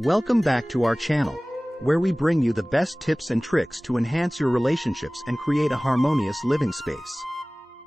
Welcome back to our channel, where we bring you the best tips and tricks to enhance your relationships and create a harmonious living space.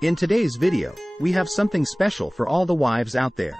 In today's video, we have something special for all the wives out there.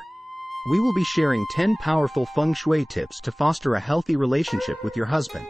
We will be sharing 10 powerful feng shui tips to foster a healthy relationship with your husband.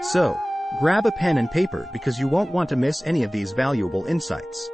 So, grab a pen and paper because you won't want to miss any of these valuable insights.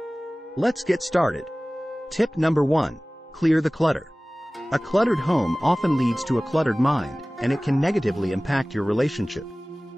Let's get started. Tip number 1. Clear the clutter. A cluttered home often leads to a cluttered mind, and it can negatively impact your relationship.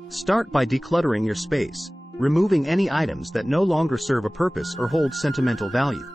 Start by decluttering your space, removing any items that no longer serve a purpose or hold sentimental value.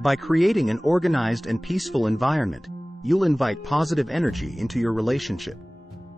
By creating an organized and peaceful environment, you'll invite positive energy into your relationship.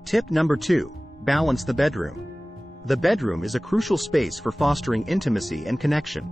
Tip number 2. Balance the bedroom. The bedroom is a crucial space for fostering intimacy and connection.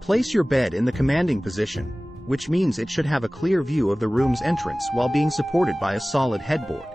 Place your bed in the commanding position, which means it should have a clear view of the room's entrance while being supported by a solid headboard.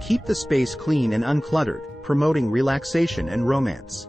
Keep the space clean and uncluttered, promoting relaxation and romance.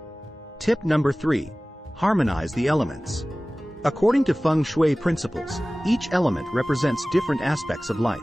Tip number 3. Harmonize the elements. According to feng shui principles, each element represents different aspects of life.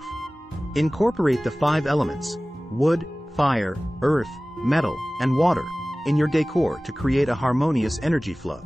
Incorporate the five elements, wood, fire, earth, metal, and water, in your decor to create a harmonious energy flow.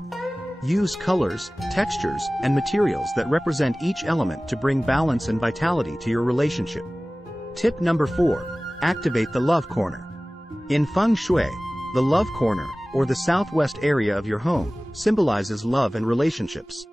Use colors, textures, and materials that represent each element to bring balance and vitality to your relationship. Tip number 4. Activate the love corner. In Feng Shui, the love corner, or the southwest area of your home, symbolizes love and relationships.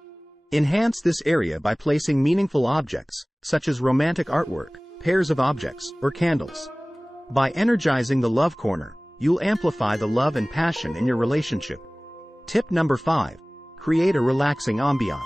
Enhance this area by placing meaningful objects, such as romantic artwork, pairs of objects, or candles. By energizing the love corner, you'll amplify the love and passion in your relationship. Tip number 5. Create a relaxing ambiance.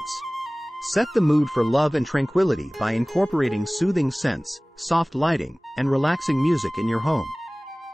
Set the mood for love and tranquility by incorporating soothing scents, soft lighting, and relaxing music in your home.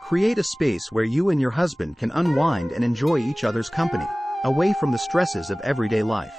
Create a space where you and your husband can unwind and enjoy each other's company, away from the stresses of everyday life.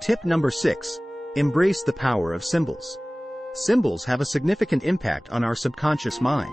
Tip number 6. Embrace the power of symbols. Symbols have a significant impact on our subconscious mind.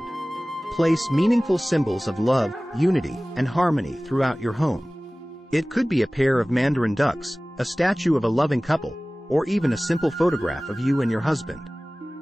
Place meaningful symbols of love, unity, and harmony throughout your home. It could be a pair of mandarin ducks, a statue of a loving couple, or even a simple photograph of you and your husband.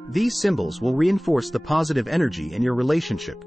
These symbols will reinforce the positive energy in your relationship.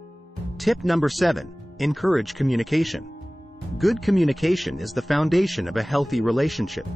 Tip number 7. Encourage communication. Good communication is the foundation of a healthy relationship.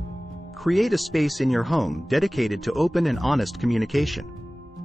Create a space in your home dedicated to open and honest communication.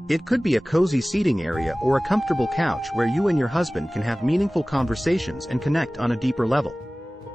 It could be a cozy seating area or a comfortable couch where you and your husband can have meaningful conversations and connect on a deeper level.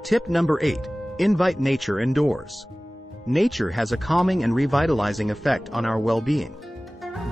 Tip number 8. Invite nature indoors. Nature has a calming and revitalizing effect on our well-being.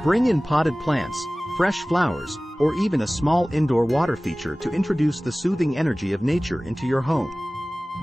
Bring in potted plants, fresh flowers, or even a small indoor water feature to introduce the soothing energy of nature into your home.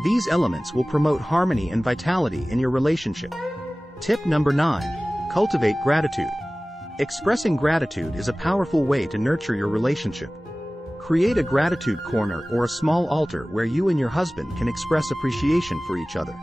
These elements will promote harmony and vitality in your relationship. Tip number 9. Cultivate gratitude. Expressing gratitude is a powerful way to nurture your relationship. Create a gratitude corner or a small altar where you and your husband can express appreciation for each other.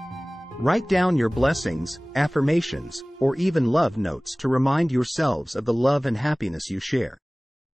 Write down your blessings, affirmations, or even love notes to remind yourselves of the love and happiness you share.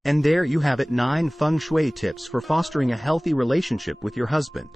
And there you have it 9 feng shui tips for fostering a healthy relationship with your husband.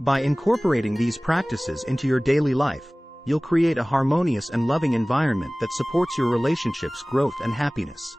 By incorporating these practices into your daily life, you'll create a harmonious and loving environment that supports your relationship's growth and happiness.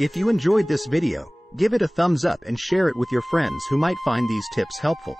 If you enjoyed this video, Give it a thumbs up and share it with your friends who might find these tips helpful.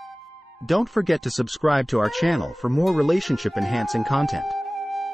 Don't forget to subscribe to our channel for more relationship enhancing content.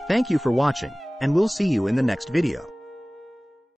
Thank you for watching, and we'll see you in the next video.